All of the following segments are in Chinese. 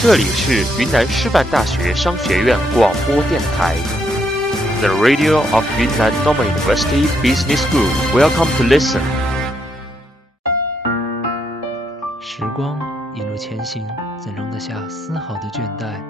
这里是云南师范大学商学院广播电台，The Radio of Yunnan Normal University Business School. Welcome to listen. 时光一路前行，怎容得下丝毫的倦怠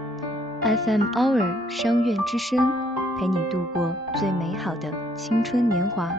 ？FM Hour 商院之声，陪你度过最美好的青春年华。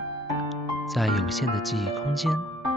在有限的记忆空间，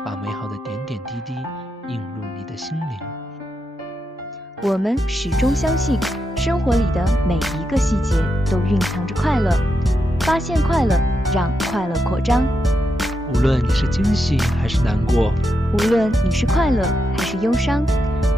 把美好的点点滴滴映入你的心灵。我们始终相信，生活里的每一个细节都蕴藏着快乐。发现快乐，让快乐扩张。无论你是惊喜还是难过，无论你是快乐还是忧伤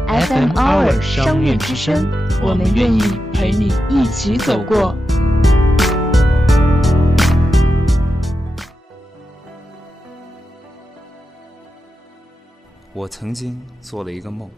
，FM Hour 商院之声，我们愿意陪你一起走过。我曾经做了一个梦。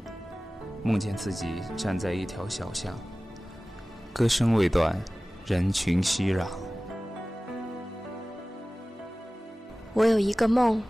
梦见自己站在一条小巷，歌声未断，人群熙攘。我有一个梦，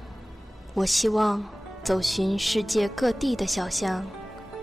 我希望走寻世界各地的小巷，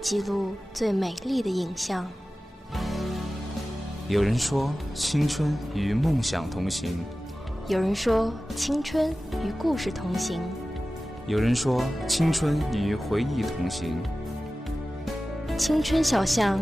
记录最美丽的影像。有人说青春与梦想同行，有人说青春与故事同行，有人说青春与回忆同行。青春小巷，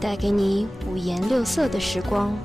带给你五颜六色的时光，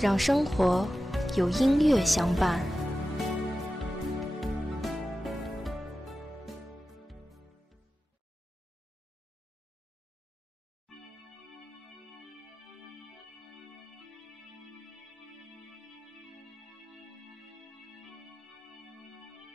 让生活有音乐相伴。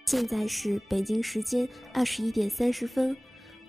现在是北京时间二十一点三十分。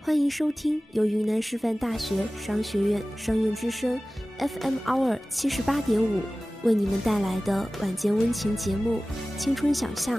欢迎收听由云南师范大学商学院商院之声 FM Hour 七十八点五为你们带来的晚间温情节目《青春小巷》，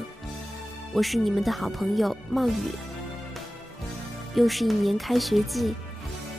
我是你们的好朋友冒雨。又是一年开学季，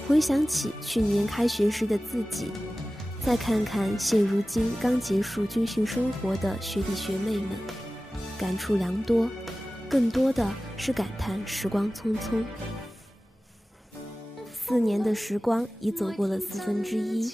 回想起去年开学时的自己，再看看现如今刚结束军训生活的学弟学妹们，感触良多，更多的是感叹时光匆匆。四年的时光已走过了四分之一。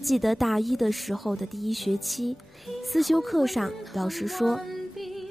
记得大一的时候的第一学期，思修课上，老师说：“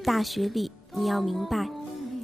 大学里你要明白，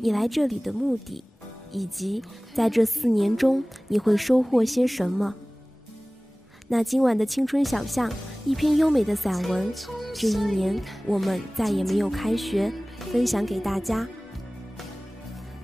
你来这里的目的，以及在这四年中你会收获些什么。”那今晚的青春小巷，一篇优美的散文。这一年我们再也没有开学，分享给大家。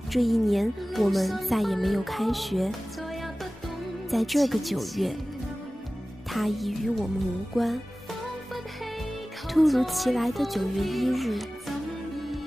这一年我们再也没有开学。在这个九月，它已与我们无关。突如其来的九月一日，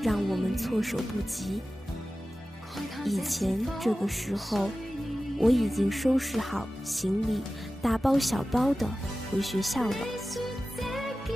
让我们措手不及。以前这个时候，我已经收拾好行李，大包小包的回学校了。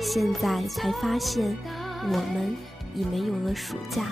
现在才发现，我们已没有了暑假。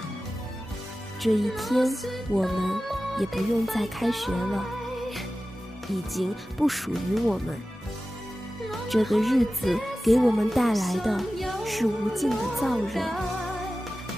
这一天，我们也不用再开学了。已经不属于我们。这个日子给我们带来的是无尽的燥热，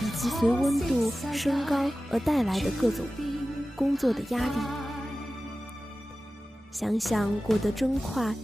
以及随温度升高而带来的各种工作的压力。想想过得真快。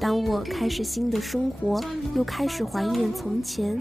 当我开始新的生活，又开始怀念从前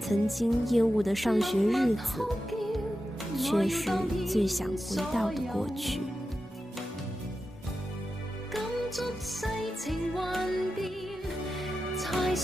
曾经厌恶的上学日子，却是最想回到的过去。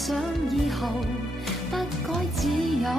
想以后不该只有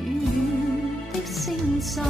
远远的星宿。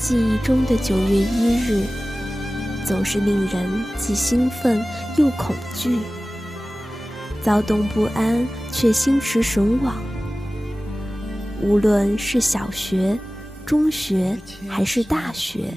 记忆中的九月一日，总是令人既兴奋又恐惧，躁动不安却心驰神往。无论是小学、中学还是大学，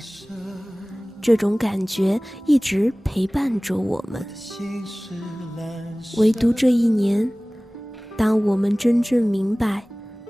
这种感觉一直陪伴着我们。唯独这一年，当我们真正明白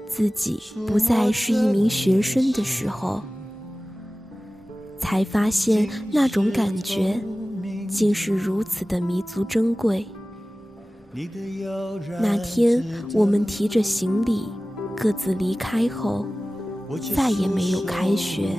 自己不再是一名学生的时候，才发现那种感觉，竟是如此的弥足珍贵。那天我们提着行李各自离开后，再也没有开学。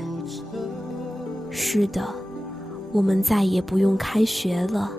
是的，我们再也不用开学了，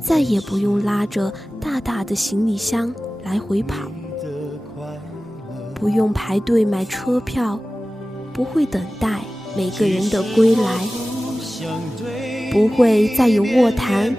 再也不用拉着大大的行李箱来回跑，不用排队买车票，不会等待。每个人的归来，不会再有卧谈，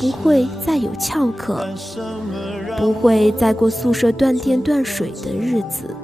不会再有翘课，不会再过宿舍断电断水的日子，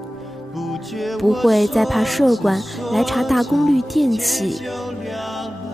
不会再怕舍管来查大功率电器，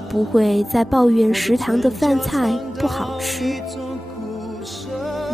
不会再抱怨食堂的饭菜不好吃。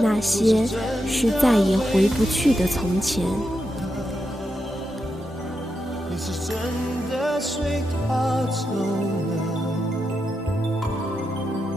那些是再也回不去的从前。随他走了，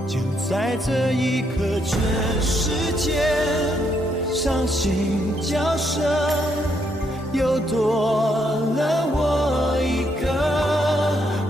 就在这一刻，全世界伤心叫声又多了我一个。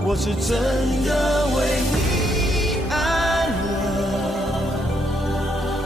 我是真的为你爱了，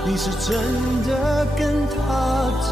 你是真的跟他走。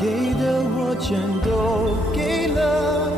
给的我全都给了，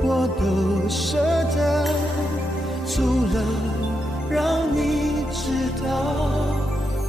我都舍得，除了让你知道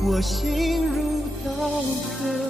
我心如刀割。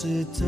值得，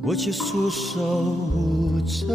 我却束手无策。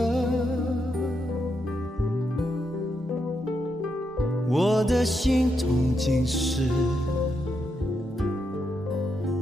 我的心痛竟是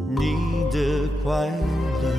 你的快乐，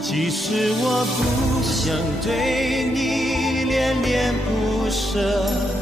即使我不想对你恋恋不舍。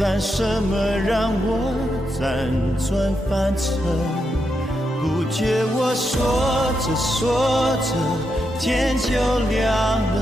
但什么让我辗转反侧？不觉我说着说着天就亮了，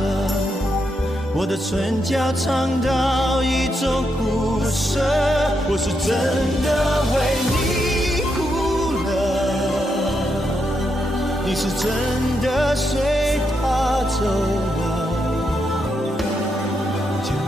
我的唇角尝到一种苦涩。我是真的为你哭了，你是真的随他走了。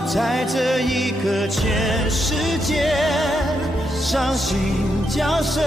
在这一刻，全世界伤心角色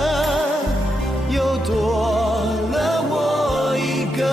又多了。我一个。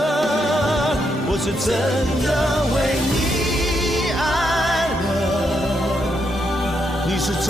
我是真的为你爱了，你是真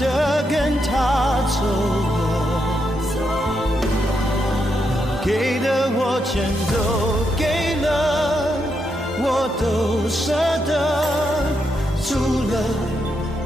的跟他走了，给的我全都给了，我。都舍得，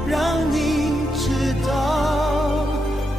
让你知道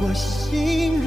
我心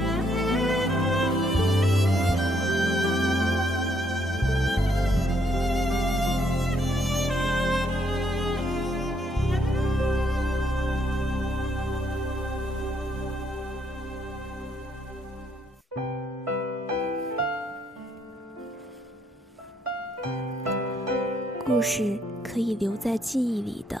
故事可以留在记忆里的，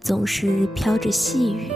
总是飘着细雨，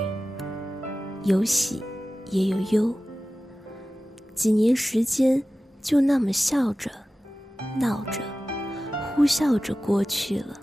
有喜也有忧。几年时间就那么笑着、闹着、呼啸着过去了，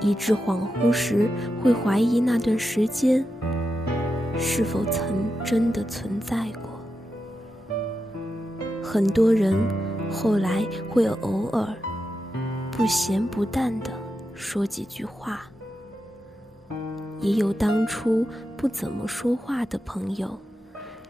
以致恍惚时会怀疑那段时间是否曾真的存在过。很多人后来会偶尔。不咸不淡的说几句话，也有当初不怎么说话的朋友，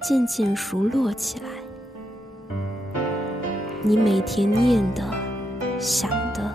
渐渐熟络起来。你每天念的、想的，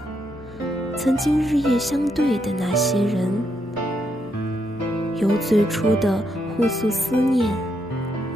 曾经日夜相对的那些人，由最初的互诉思念，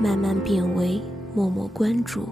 慢慢变为默默关注，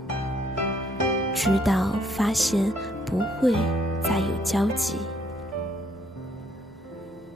直到发现不会。再有交集，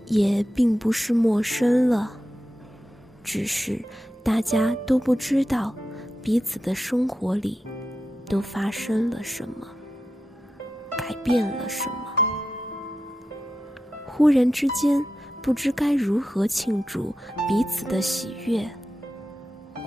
也并不是陌生了，只是大家都不知道彼此的生活里都发生了什么，改变了什么。忽然之间，不知该如何庆祝彼此的喜悦，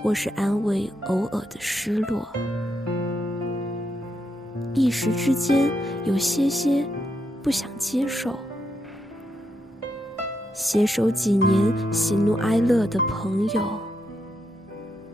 或是安慰偶尔的失落。一时之间，有些些不想接受。携手几年喜怒哀乐的朋友，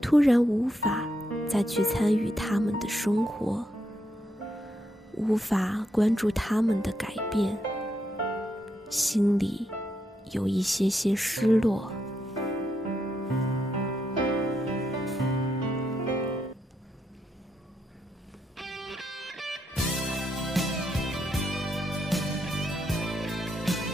突然无法再去参与他们的生活，无法关注他们的改变，心里有一些些失落。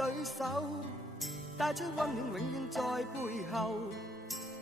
对手带出温暖，永远在背后。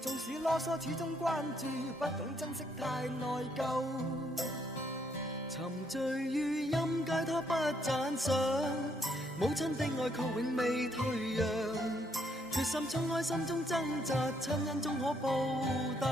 纵使啰嗦，始终关注，不懂珍惜，太内疚。沉醉于音阶，他不赞赏。母亲的爱却永未退让。决心冲开心中挣扎，亲恩终可报答。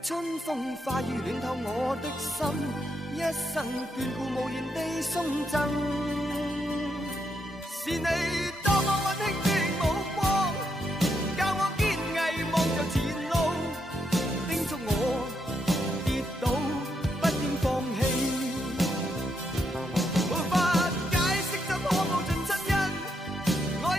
春风化雨暖透我的心，一生眷顾无言地送赠。是你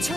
秋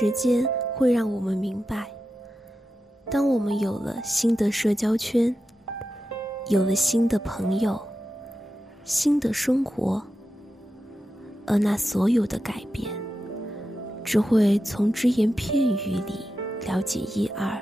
时间会让我们明白，当我们有了新的社交圈，有了新的朋友，新的生活，而那所有的改变，只会从只言片语里了解一二。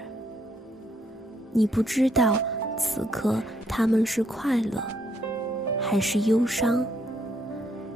你不知道此刻他们是快乐，还是忧伤，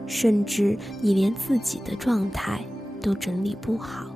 甚至你连自己的状态都整理不好。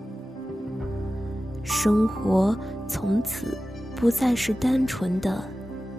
生活从此不再是单纯的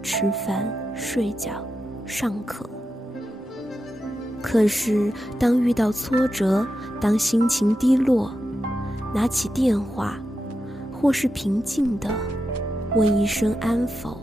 吃饭、睡觉、上课。可是，当遇到挫折，当心情低落，拿起电话，或是平静的问一声安否，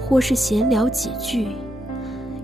或是闲聊几句，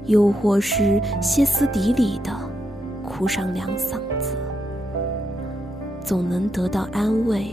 又或是歇斯底里的哭上两嗓。总能得到安慰，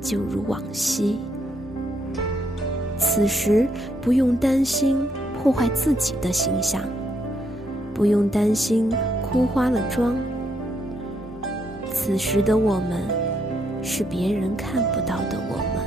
就如往昔。此时不用担心破坏自己的形象，不用担心哭花了妆。此时的我们，是别人看不到的我们。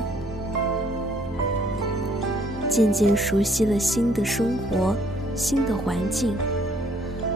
渐渐熟悉了新的生活、新的环境，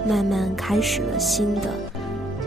慢慢开始了新的、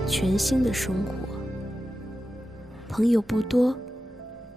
全新的生活。朋友不多，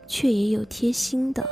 却也有贴心的，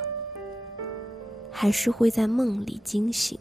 还是会在梦里惊醒。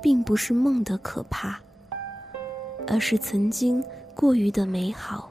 并不是梦的可怕，而是曾经过于的美好，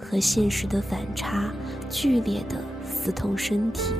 和现实的反差剧烈的撕痛身体。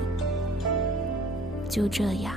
就这样，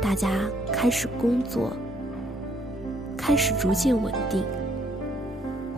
大家开始工作，开始逐渐稳定。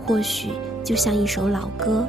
或许就像一首老歌。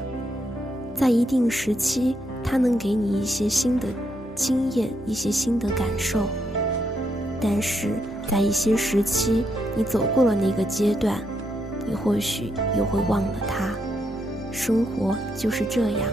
在一定时期，它能给你一些新的经验，一些新的感受。但是在一些时期，你走过了那个阶段，你或许又会忘了它。生活就是这样，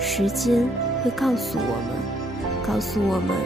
时间会告诉我们，告诉我们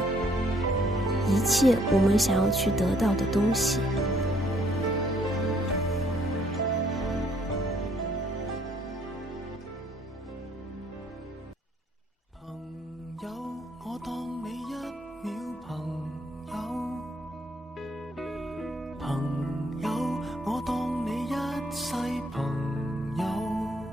一切我们想要去得到的东西。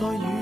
但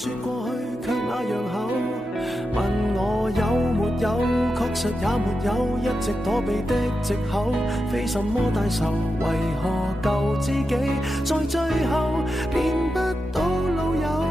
说过去却那样厚，问我有没有，确实也没有，一直躲避的藉口，非什么大仇，为何旧知己在最后变不到老友？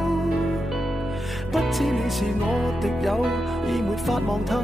不知你是我敌友，已没法望透，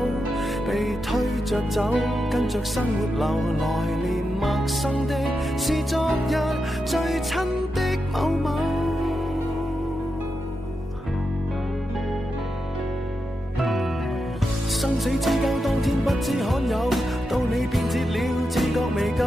被推着走，跟着生活流，来年陌生的是昨日最亲死之交当天不知罕有，到你变节了，自觉未够。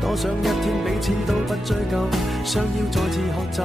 多想一天彼此都不追究，想要再次喝酒，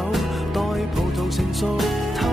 待葡萄成熟透。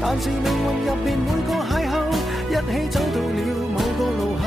但是命运入面每个邂逅，一起走到了某个路口。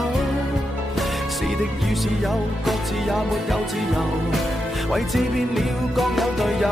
是敌与是友，各自也没有自由。位置变了各有队友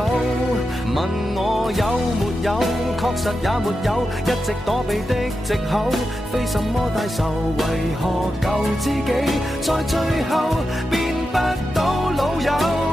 问我有没有确实也没有一直躲避的藉口非什么大仇为何旧知己在最后变不到老友。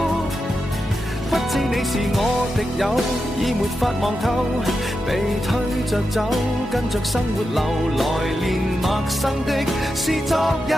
不知你是我敌友已没法望透。被推着走跟着生活流来年陌生的是昨日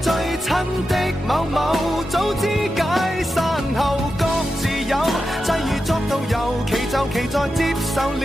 最亲的某某早知其就其在接受了，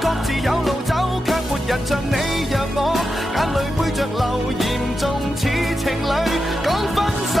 各自有路走，却没人像你让我眼泪背着流，严重似情侣讲分手。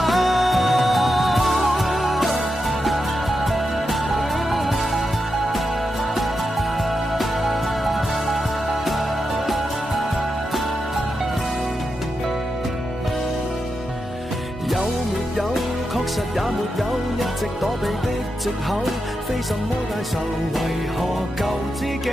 有没有？确实也没有，一直躲避的藉口，非什么大仇，为何旧知己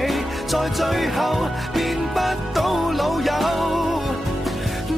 在最後變不到老友？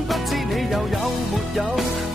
不知你又有沒有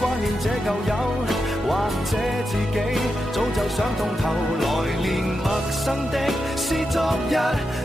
掛念這舊友，或者自己早就想通透，來年陌生的是昨日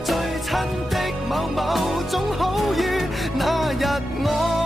最親的某某，總好於那日我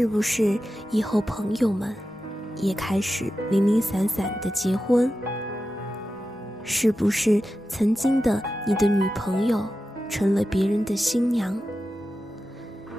是不是以后朋友们也开始零零散散的结婚？是不是曾经的你的女朋友成了别人的新娘？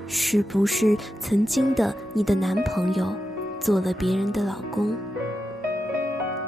是不是曾经的你的男朋友做了别人的老公？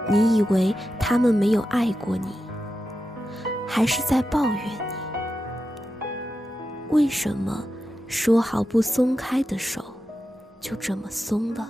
你以为他们没有爱过你，还是在抱怨你？为什么说好不松开的手，就这么松了？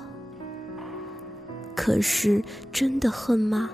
可是真的恨吗？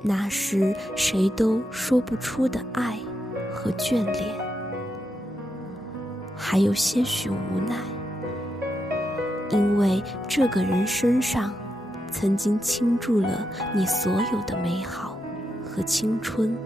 那是谁都说不出的爱和眷恋。还有些许无奈，因为这个人身上曾经倾注了你所有的美好和青春。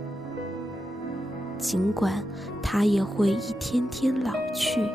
尽管他也会一天天老去，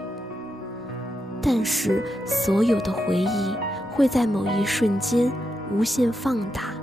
但是所有的回忆会在某一瞬间无限放大，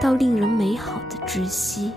到令人美好的窒息。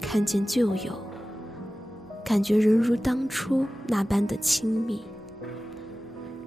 看见旧友。感觉仍如当初那般的亲密，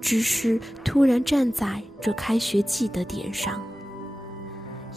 只是突然站在这开学季的点上，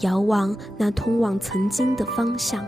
遥望那通往曾经的方向，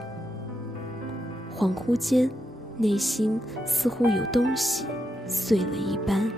恍惚间，内心似乎有东西碎了一般，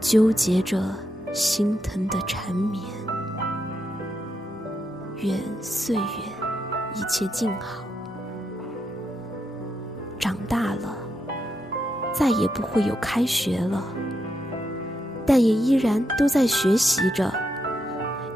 纠结着心疼的缠绵。愿岁月一切静好。长大了，再也不会有开学了，但也依然都在学习着，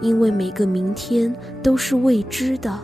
因为每个明天都是未知的，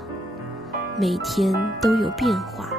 每天都有变化。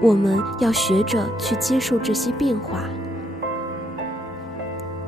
我们要学着去接受这些变化。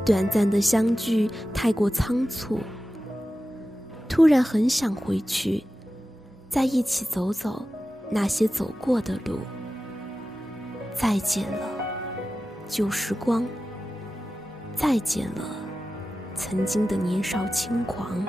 短暂的相聚太过仓促，突然很想回去，在一起走走那些走过的路。再见了，旧时光。再见了，曾经的年少轻狂。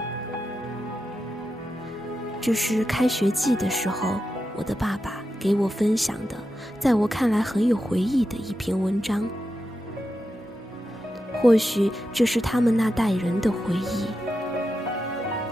这是开学季的时候，我的爸爸给我分享的，在我看来很有回忆的一篇文章。或许这是他们那代人的回忆，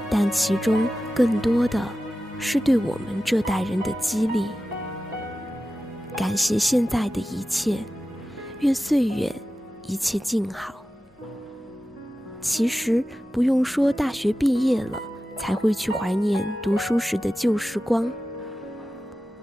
但其中更多的是对我们这代人的激励。感谢现在的一切，愿岁月一切静好。其实不用说，大学毕业了才会去怀念读书时的旧时光。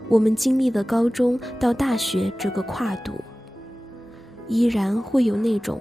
我们经历了高中到大学这个跨度，依然会有那种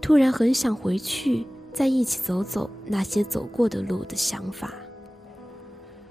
突然很想回去，在一起走走那些走过的路的想法。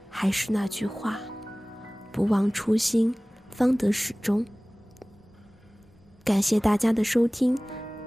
还是那句话，不忘初心。方得始终。感谢大家的收听，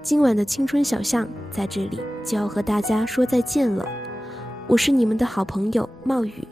今晚的青春小巷在这里就要和大家说再见了。我是你们的好朋友冒雨，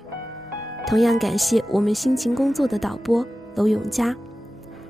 同样感谢我们辛勤工作的导播娄永佳，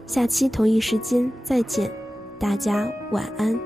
下期同一时间再见，大家晚安。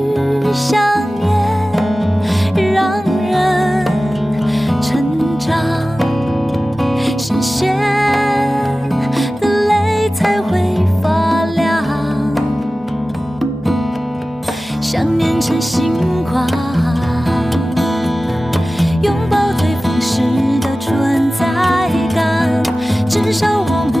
至少我们